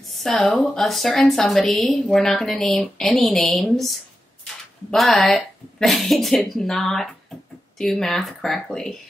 So, a certain somebody, we're not going to name any names, but they did not do math correctly.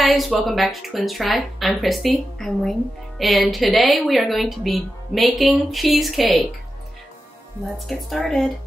Guys, welcome back to Twins Try. I'm Christy. I'm Wing. And today we are going to be making cheesecake. Let's get started.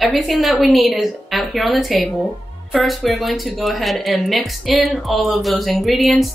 Everything that we need is out here on the table. First, we're going to go ahead and mix in all of those ingredients.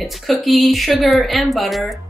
It's cookie, sugar, and butter,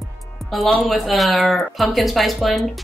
along with our pumpkin spice blend.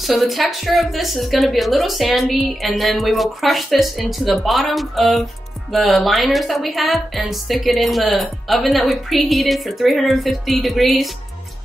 So the texture of this is going to be a little sandy and then we will crush this into the bottom of the liners that we have and stick it in the oven that we preheated for 350 degrees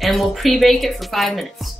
and we'll pre-bake it for five minutes.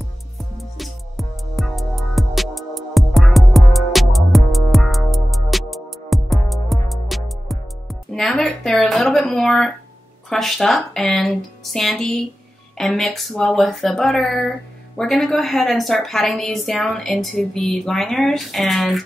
Now they're, they're a little bit more crushed up and sandy and mixed well with the butter we're gonna go ahead and start patting these down into the liners and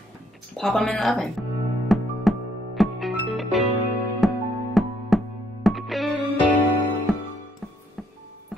pop them in the oven.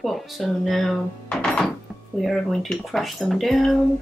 Cool, so now we are going to crush them down.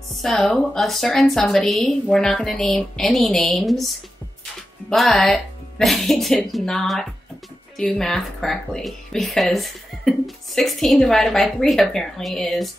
So, a certain somebody, we're not gonna name any names, but they did not do math correctly because 16 divided by 3 apparently is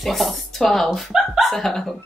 12. 12. so,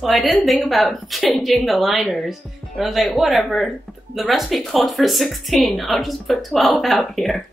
well, I didn't think about changing the liners. And I was like, whatever, the recipe called for 16, I'll just put 12 out here.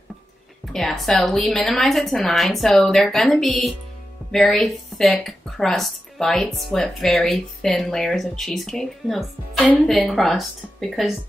Yeah, so we minimize it to 9, so they're gonna be very thick crust bites with very thin layers of cheesecake. No, thin, Thin. crust because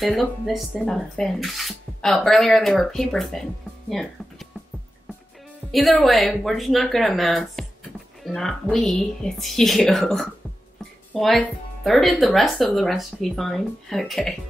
they look this thin. Oh, thin. Oh, earlier they were paper thin. Yeah. Either way, we're just not good at math. Not we, it's you. Well, I thirded the rest of the recipe fine. Okay.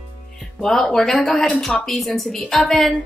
Well, we're gonna go ahead and pop these into the oven.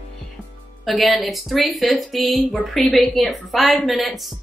Again, it's 350. We're pre-baking it for five minutes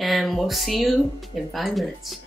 and we'll see you in five minutes.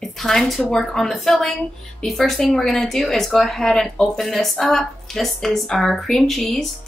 It's time to work on the filling. The first thing we're gonna do is go ahead and open this up. This is our cream cheese.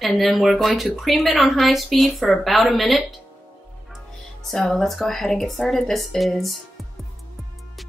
And then we're going to cream it on high speed for about a minute. So let's go ahead and get started. This is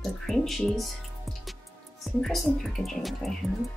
the cream cheese. It's interesting packaging that they have.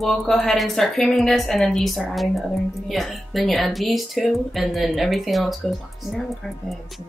We'll go ahead and start creaming this and then you start adding the other ingredients. Yeah. Then you add these two and then everything else goes last. You're gonna have to crack the eggs.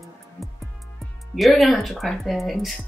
You're gonna have to crack the eggs.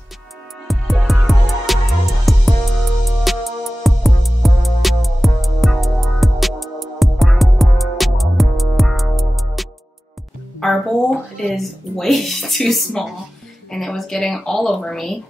Our bowl is way too small and it was getting all over me.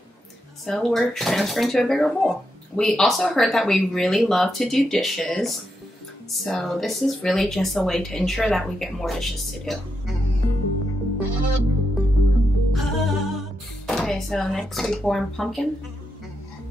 So we're transferring to a bigger bowl. We also heard that we really love to do dishes. So this is really just a way to ensure that we get more dishes to do. Okay, so next we pour in pumpkin.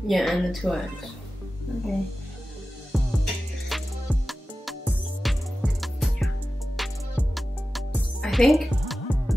Yeah, and the two eggs. Okay. I think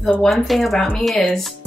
the one thing about me is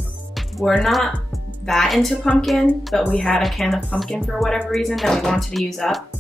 we're not that into pumpkin, but we had a can of pumpkin for whatever reason that we wanted to use up.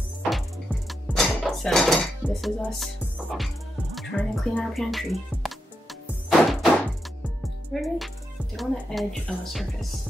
So this is us trying to clean our pantry. Really? Do on the edge of the surface.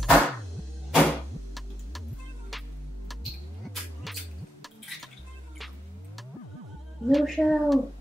No shell.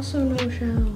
Also no shell.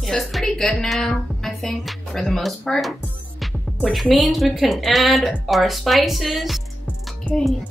So it's pretty good now, I think, for the most part. Which means we can add our spices. Okay.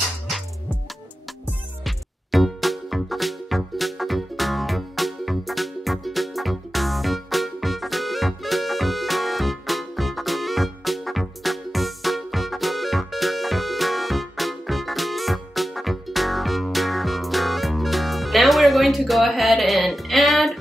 Ahead and add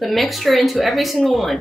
the mixture into every single one.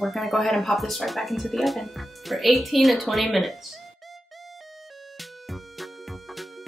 We're gonna go ahead and pop this right back into the oven. For 18 to 20 minutes.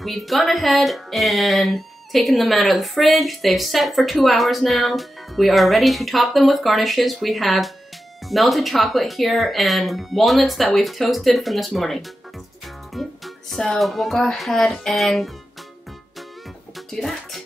We've gone ahead and taken them out of the fridge. They've set for two hours now. We are ready to top them with garnishes. We have melted chocolate here and walnuts that we've toasted from this morning. So we'll go ahead and do that.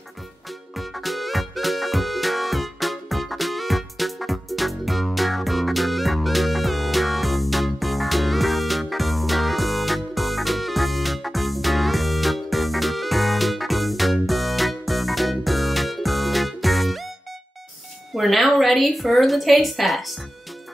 We're now ready for the taste test.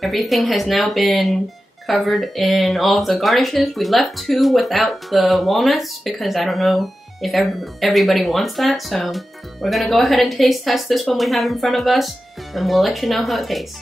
Everything has now been covered in all of the garnishes. We left two without the walnuts because I don't know if everybody wants that. So we're gonna go ahead and taste test this one we have in front of us and we'll let you know how it tastes.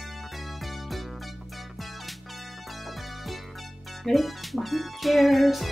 Ready? Mm -hmm. Cheers.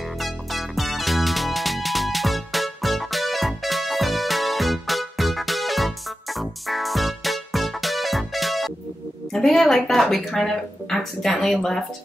I think I like that we kind of accidentally left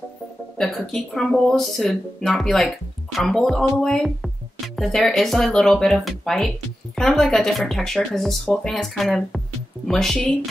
the cookie crumbles to not be like crumbled all the way. Because there is a little bit of a bite, kind of like a different texture because this whole thing is kind of mushy.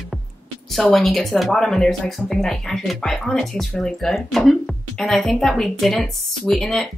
So when you get to the bottom and there's like something that you can actually bite on, it tastes really good. Mm -hmm. And I think that we didn't sweeten it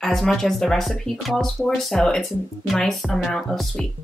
as much as the recipe calls for, so it's a nice amount of sweet.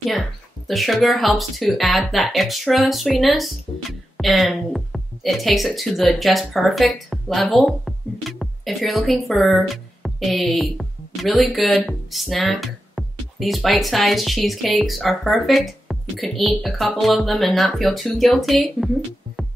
Yeah, the sugar helps to add that extra sweetness and it takes it to the just perfect level. If you're looking for a really good snack, these bite-sized cheesecakes are perfect. You can eat a couple of them and not feel too guilty. Mm -hmm.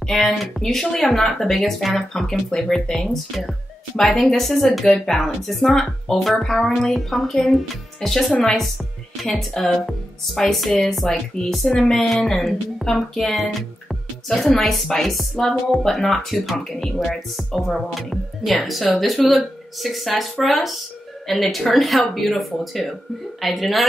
And usually I'm not the biggest fan of pumpkin flavored things. Yeah. But I think this is a good balance. It's not overpoweringly pumpkin. It's just a nice hint of spices like the cinnamon and mm -hmm. pumpkin so it's a nice spice level, but not too pumpkiny where it's overwhelming. Yeah, so this was a success for us, and they turned out beautiful too. Mm-hmm. I did not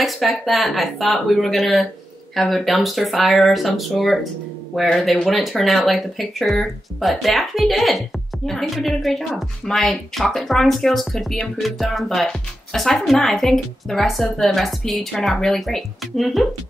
expect that. I thought we were gonna have a dumpster fire or some sort where they wouldn't turn out like the picture, but they actually did. Yeah. I think we did a great job. My chocolate drawing skills could be improved on, but aside from that, I think the rest of the recipe turned out really great. Mm-hmm.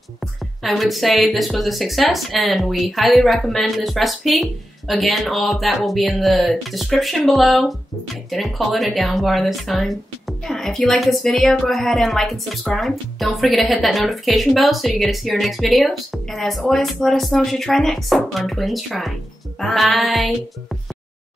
I would say this was a success and we highly recommend this recipe. Again, all of that will be in the description below. I didn't call it a down bar this time. Yeah, if you like this video, go ahead and like and subscribe. Don't forget to hit that notification bell so you get to see our next videos. And as always, let us know what you try next on Twins Try. Bye.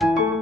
Bye.